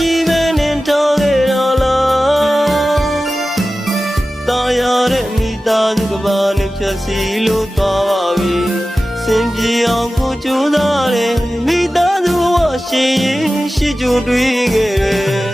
achieving in darling alone ตายาတဲ့မိသားစုကဘာနဲ့ဖြတ်စီလို့သွားပါပြီစင်ပြေအောင်ကိုကြိုးစားတယ်မိသားစုဝရှင်ရင်ရှိကြုံတွေ့ခဲ့တယ်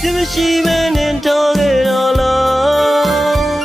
ဒီမရှိမနဲ့တော်ခဲ့တော့လား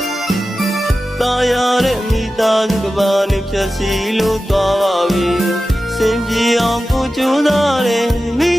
ตายาတဲ့မိသားစုကဘာနဲ့ဖြတ်စီလို့သွားပါပြီစင်ပြေအောင်ကိုကြိုးစားတယ်မိ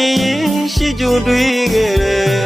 ဘဝရှင်ရင်ရှိကြိုတွေ့ခဲ့တယ်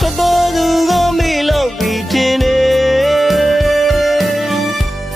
တော်တော်သူကမေ့လောက်ပြီးထင်တယ်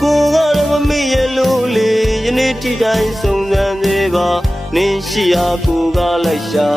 ကိုကတော့မမေ့ရလို့လေယနေ့ထိတိုင်းစုံစမ်းသေးပါနင်းရှိရာကိုကလိုက်ရှာ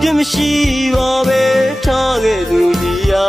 ပြစ်မရှိပါပဲထားခဲ့သူဒီယာ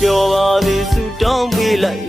ပြောပါသေးစုတောင်းပေးလိုက်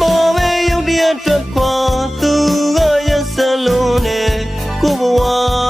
မယ်နောက်စမောပဲရုတ်တရက်ထွက်ခွာသူကရက်စလုံးနဲ့ကိုဘဝ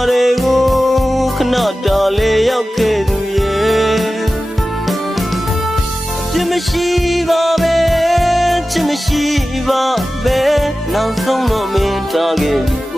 တွေကိုခဏတားလေရောက်ခဲ့သူရဲ့ချစ်မရှိပါပဲချစ်မရှိပါပဲနောက်ဆုံးတော့မင်းထားခဲ့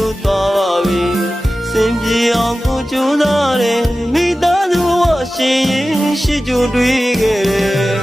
လို့သွားပါပြီစင်ပြေအောင်ကိုကြိုးစားတယ်မိသားစုဘဝရှင်ရင်ရှိကြိုတွေ့ခဲ့တယ်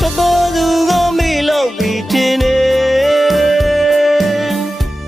တော်တော်သူကမေ့လောက်ပြီးထင်တယ်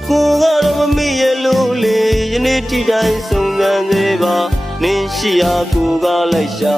ကိုကတော့မမေ့ရလို့လေယနေ့ထိတိုင်းစုံစမ်းသေးပါနင်းရှိရာကိုကလိုက်ရှာ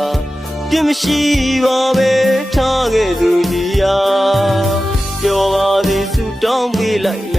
ပြစ်မရှိပါပဲထားခဲ့သူကြီးယာပြောပါသည်စုတောင်းပေးလိုက်မ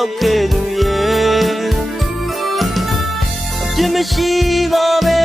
ရောက်ခဲ့သူရဲ့ချစ်မရှိပါပဲ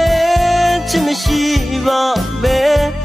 ချစ်မရှိပါပဲ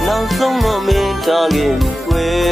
နောက်ဆုံးတော့မင်းထားခဲ့ပြီကွယ်